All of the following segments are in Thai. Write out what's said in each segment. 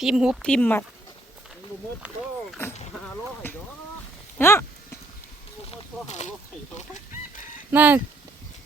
ทีมฮุบทีมหมัดมันบ่หมดก็หาร้อยดอกเนาะบ่หมดก็หาร้อยดอกน่า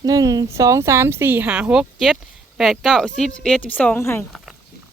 หนึ่งสองสามสี่หาหกเจ็ดแปดเก้าสิบสิบเอ็ดสิบสองไห่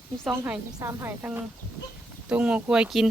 สิบสองไห่สิบสามไห่ทั้งตัวงูควายกิน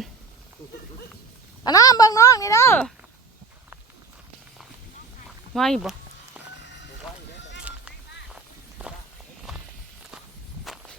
อันน้ำเบิ่งน้องนี่เด้อไหวบ่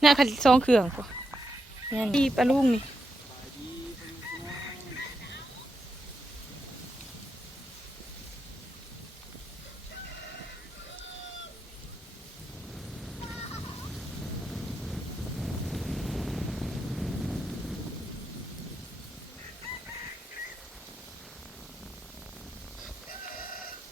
เนี่ยขัดสองเครื่องปะ เนี่ยนี่ปลาลุงนี่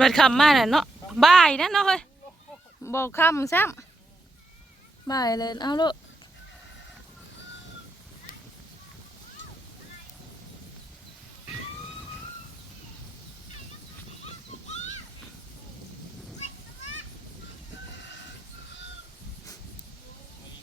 บัดคำมาน่ะเนาะบ่ายนะเนาะเฮ้ย บอกคำซ้ำบ่ายเลยเอาลูก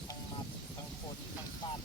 ทั้งมัดทั้งคนทั้งปั้น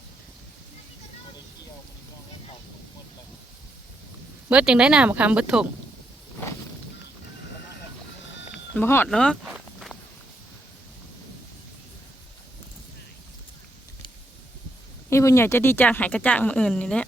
บ่ได้เกี่ยวมันก็ให้เขาทุกคนเลยเบิดจังได้หน้ามาคำเบิดถงบ่หอดเนาะ ผู้ใหญ่จะดีจ้างหายกระจ้างมาอื่นนี่แหละ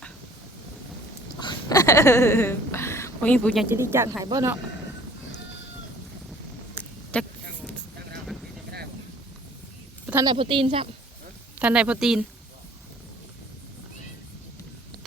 พวกนี้ผู้ใหญ่จะดีจ้างหายบ่เนาะจักท่านไหนโปรตีนใช่ท่านไหนโปรตีน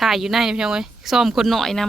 ถ่ายอยู่ในนี่พี่น้องเอ้ยซ้อมคนหน่อยน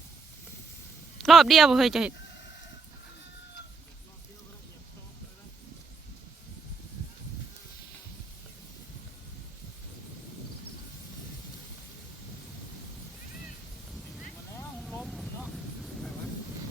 ำรอบเดียวบ่เคยจะเห็น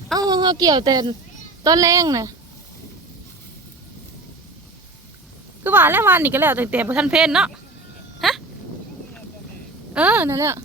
เอ้าเขาเกี่ยวแต่ต้นแรงนะคือว่าแล้ววันนี้ก็แล้วแต่แต่พท่านเพนเนาะฮะเออนั่นแหละ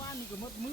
วันนี้ต้อมันก็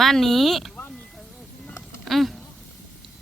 วันนี้วานนี่ก็เออซื้อมาอืม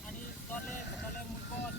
อันนี้ตอนแรกกับตอนแรกมือก่อน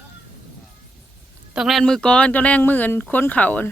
ต้องแลนมือก่อนต้องแลนมืออันค้นเขาอัน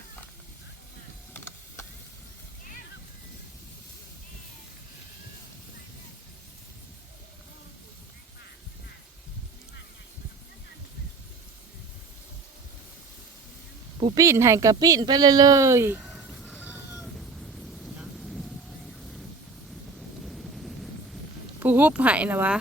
ผู้ ปีนให้กับปีนไปเลยเลยผู้ฮุบให้นะวะ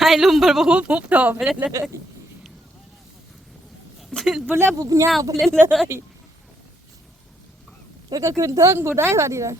ให้ลุมไปผู้ฮุบฮุบต่อไปเลยเลยไปแล้วปุ๊บยาวไปเลยเลยแล้วก็ขึ้นเทิงกูได้พอดีเลย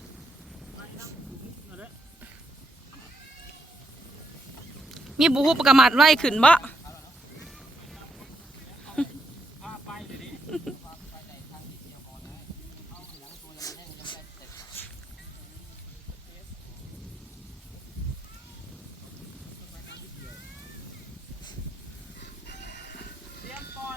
มีบุหุปกระมัดไว้ขึ้นบ่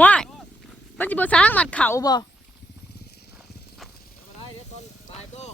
ว้ายมันจะบ่สร้างมัดเขาบ่ทำอะไรเดี๋ยวตอนบ่ายก็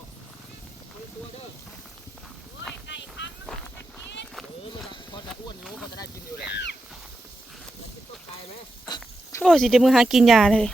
มีตัวเด้อโอ้ยไก่พังมันจะกินเออมันพอจะอ้วนอยู่พอจะได้กินอยู่แหละแล้วกินต้นไก่ไหมโอ้สิจะมือหากินยาเลย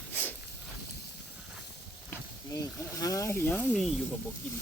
อืมหาเหี้ยนี่อยู่กับบ่กิน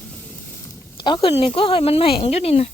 เอาขึ้นนี่ก็เฮ้ยมันใหม่อังอยุดนี่นะ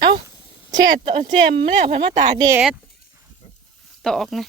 เอาแช่ตแช่มันเนี่ยพันมาตากแดดตอกนะ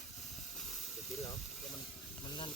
เบียวมันนั่น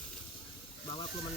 บางว่าเพื่อมัน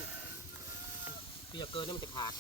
เปียกเกินนี่มันจะขาด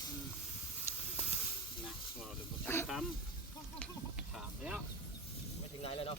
นะเราเดี๋ยวผมทำถามแล้วไม่ถึงไหนแล้วเนาะ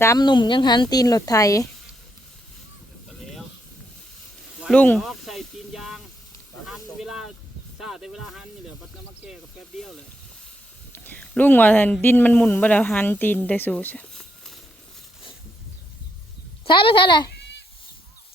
สามหนุ่มยังหันตีนรถไทย ลุงใส่ตีนยางหันเวลา ชาแต่เวลาหันนี่แลยปัดน้ำมาแก่กับแป๊บเดียวเลยลุงว่าดินมันหมุนเวลาหันตีนได้สูใใช่ไหมใช่เลย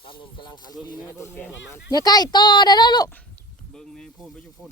ครับผมกำลังหันเบิ้นนี่อย่าใกล้ต่อได้แล้วลูกเบิ้งนี่พูนไปอยู่พูน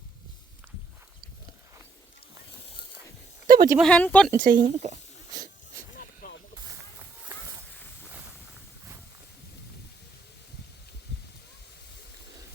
ตัวปัจจุบันก้นสิก็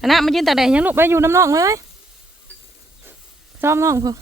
อันมันยืนแต่ไหนยังลูกไปอยู่น้ำนองเลย ซ้อมน่องพอ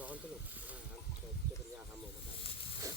ร้อนสนุกจะเป็นยาทำหมูมาใส่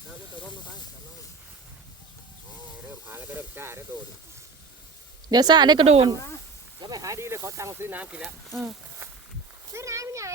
เอานี่ไปร่มลงไปจับน้องอ๋อเริ่มหาแล้วก็เริ่มจ้าแล้วโดนเดี๋ยวซาได้กระโดนแล้วไม่หายดีเลยขอตังค์ซื้อน้ำกินแล้วอืมซื้อน้ำที่ไหน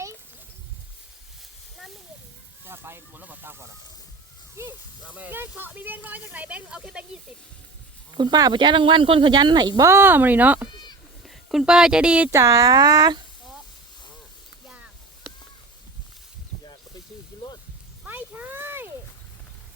น้ำไม่เย็นจะไปหมดแล้วบอกตังค์ก่อนอะนี่เราไม่เงินเพาะมีแบงค์ร้อยจากไหนแบงค์เอาแค่แบงค์ยี่สิบคุณป้าประจ้ารางวัลคนขยันไหนบ่มาเลยเนาะคุณป้าใจดีจ๋า อยาก อยากไปซื้อกินรถ ไม่ใช่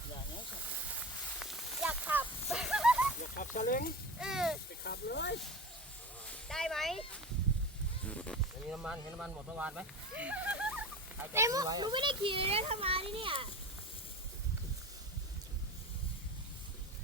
อยากเนี้ยอยากขับ อยากขับซาเล้งเออไปขับเลย ได้ไหมอันนี้น้ำมันเห็นน้ำมันหมดเมื่อวานไหมใครจอแต่ดหนูซื้อไว้หนูไม่ได้ขี่เลยนะถ้ามาที่เนี่ย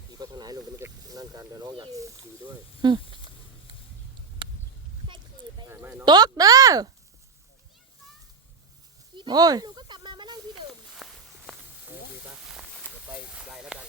ขี่ไปทางไหนลุงจะมันจะนั่นกันเดี๋ยวน้องอยากขี่ด้วยแค่ขี่ไปไม่น้องตกเด้อ ขี่ไปโอ้ย หนูก็กลับมามานั่งที่เดิม เออดีปะเดี๋ยวไปไกลแล้วกัน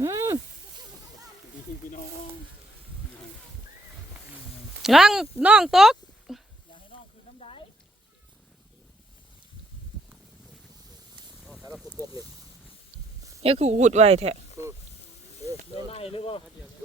อืมดีพี่น้องลังน้องตกอยากให้น้องคือน้ำได้แต่เราขุดกบเนี่ยเฮ้ยคือหุดไว้แท้ไม่ไล่หรือว่า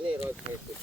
นี่รอยไฟสุด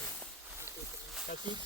กระชิบ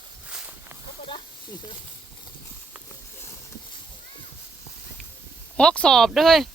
หกสอบเด้วยก็ปลูกเอาตัวนี้ตัวนี้บ่อืมตัวนี้ย่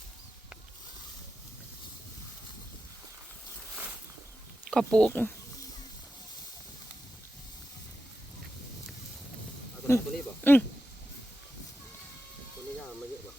างมาเยอะบ่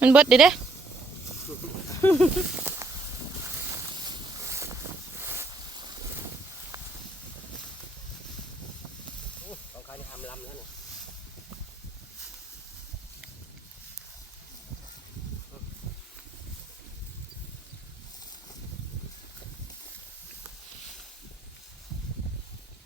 มันเบิดเด้เด้ของใครนี่ทำลำแล้วน่ะ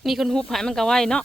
มีคนหุบหายมันก็ไว้เนาะ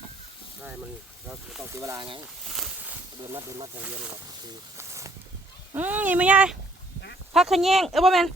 ได้มันเราต้องเสียเวลาไงเดินมัดเดินมัดอย่างเดียวเลยครับคืออืมนี่ไม่ยายพักขะแยงเออบ่แม่น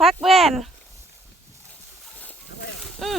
พักแว่นอืม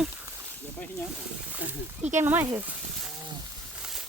เดี๋ยวไปที่ยังอีแกงหน่อไม้เถอะ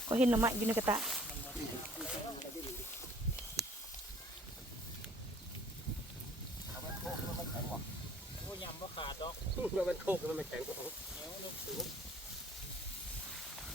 ก็เห็นหน่อไม้อยู่ในกระตะโอ้ยำบ่ขาดดอกเราเป็นโคกมันไม่แข็งกว่า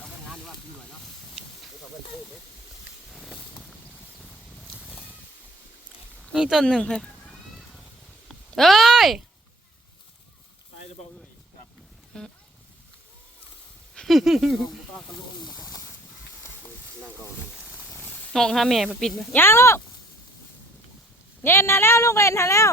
เขาเป็นงานว่ากินหน่อยเนาะเราเป็นโคกเนี่ยนี่ต้นหนึ่งค่ะเอ้ยตายแล้วเปล่าเอ่ยครับอืมนั่งก่อนนั่งห้องหาแม่ไปปิดอยู่ยังลูกเล่นนะแล้วลูกเล่นนะแล้ว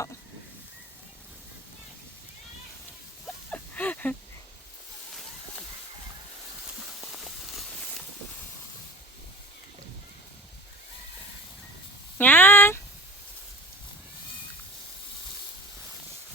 ยัง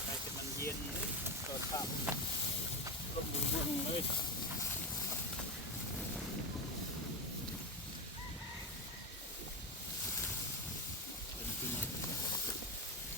ไปจะมันเย็นเลยตอนเช้าลมบุญบุญเลย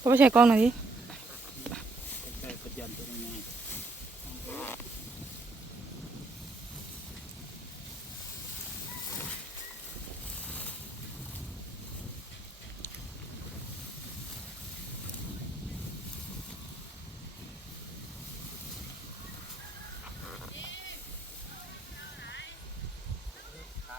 ก็ไม่ใช่กล้องหน่อยดิ ใส่ปัญญาตัวนี้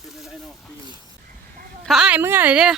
เป็นอะไรเนาะฟิล์ม เขาอายเมื่อเลยเด้อ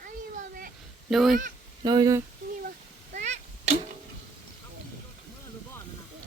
อันนี้ว่าแม่โดยโดยโดยนี่ว่าแม่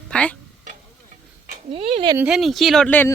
ไผนี่เล่นเท่นี่ขี่รถเล่น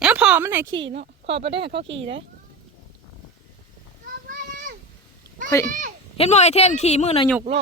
เอ้าพอมันไหนขี่เนาะพอไปได้ให้เขาขี่ได้ข้อยเห็นบ่ไอเทนขี่มือน่ะยกโล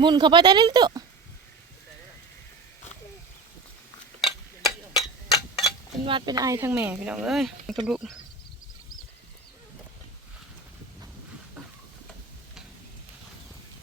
หมุนเข้าไปได้เลยตุเป็นวัดเป็นไอทางแม่พี่น้องเอ้ยกระดูก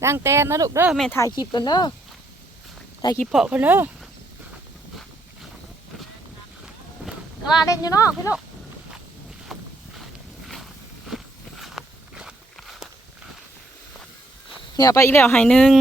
ด่างแตนนะลูกเด้อแม่ถ่ายคลิปกันเด้อถ่ายคลิปเพาะกันเด้อกลาเล่นอยู่นอกพี่ลูกเนี่ยไปอีกแล้วหายหนึ่ง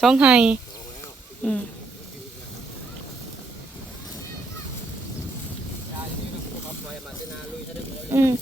สองไห่ สองแล้ว อืม ยายนี่ก็ขับไปมาเจนาลุยซะได้เลย อืม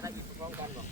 ได้อยู่พร้อมกันบอก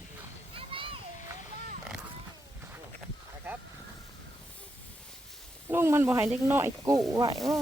นะครับ ลุงมันบ่ให้เด็กน้อยกู้ไว้โอ้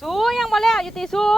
สู้ยังมาแล้วอยู่ตีสู้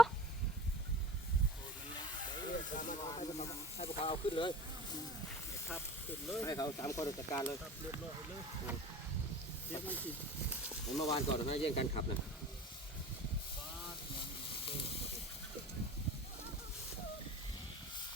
ให้พวกเขาเอาขึ้นเลยครับขึ้นเลยให้เขาสามคนจัดการเลยเรียบร้อยเลยเดี๋ยวมันสิเหมือนเมื่อวานก่อนนะแย่งกันขับนะ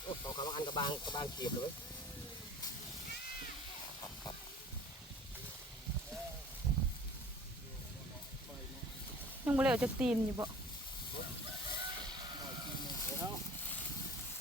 โอ้สองขาบางอันกับบางกับบางเกียบเลย ยังมาแล้วจะตีนอยู่บ่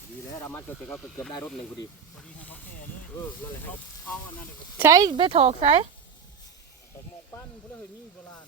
ดีแล้วรามันเกิดเสร็จก็เกือบได้รถหนึ่งพอดีเออนั่นแหละครับใช้ไปถอกใช้หมกปั้นพวกเราเห็นมีโบราณ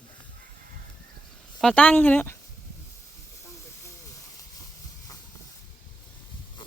พอตั้งให้แล้ว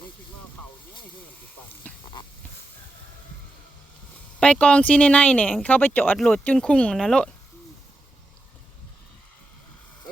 นี่คิดว่าเขาเนี่ยเฮือนสิปั้นไปกองซีในในเนี่ยเขาไปจอดโหลดจุนคุ้งนะโลดไอ้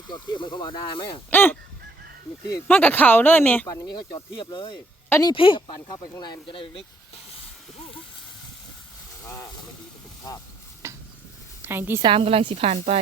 จอดเทียบมันเขาบอกได้ไหมเอ๊ะมีที่มันกับเขาเลยแม่ปั่นอย่างนี้เขาจอดเทียบเลยอันนี้พี่ถ้าปั่นเข้าไปข้างในมันจะได้ลึกอ่ามันไม่ดีต่อสุขภาพหายที่สามกำลังสิผ่านไป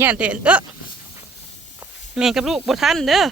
ย่านเตนเออแม่กับลูกบ่ทันเด้อ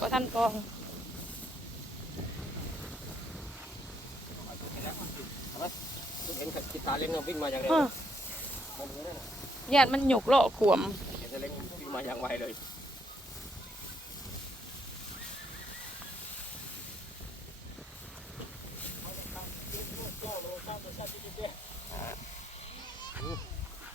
บ่ทันกองเห็นกิตาเล้งวิ่งมาอย่างเร็วอ้อ มันเหมือนนั่นน่ะย่านมันหยกเลาะขวมเห็นแต่เล้งวิ่งมาอย่างไวเลย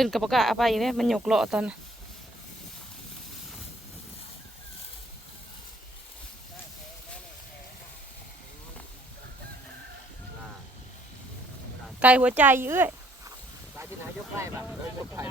เพิ่นกับประไปเนี่ยมันหยกเลาะตอนไก่หัวใจเอ้ยสายที่ไหนยกไล่แบบเออยกไล่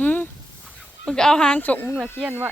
อืมมึงก็เอาหางฉกมึงละเคียนไว้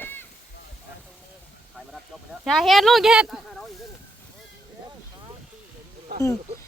อย่าเฮ็ดลูกอย่าเฮ็ด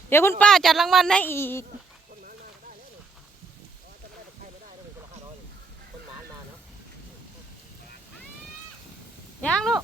เดี๋ยวคุณป้าจัดรางวัลให้อีก คนหมานมาเนาะ ยังลูก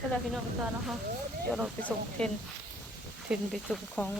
ก็เลยพี่น้องกันนะคะเดี๋ยวเราไปส่งเทนเทนไปส่งของ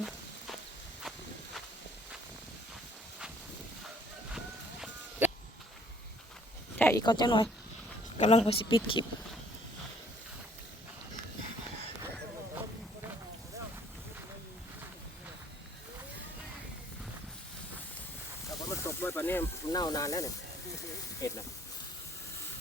ใช่อีกก่อนจะหน่อยกำลังเอาสิปิดคลิปแต่พอมันตกด้วยปานนี้มันเน่านานแล้วเนี่ยเห็ดนะ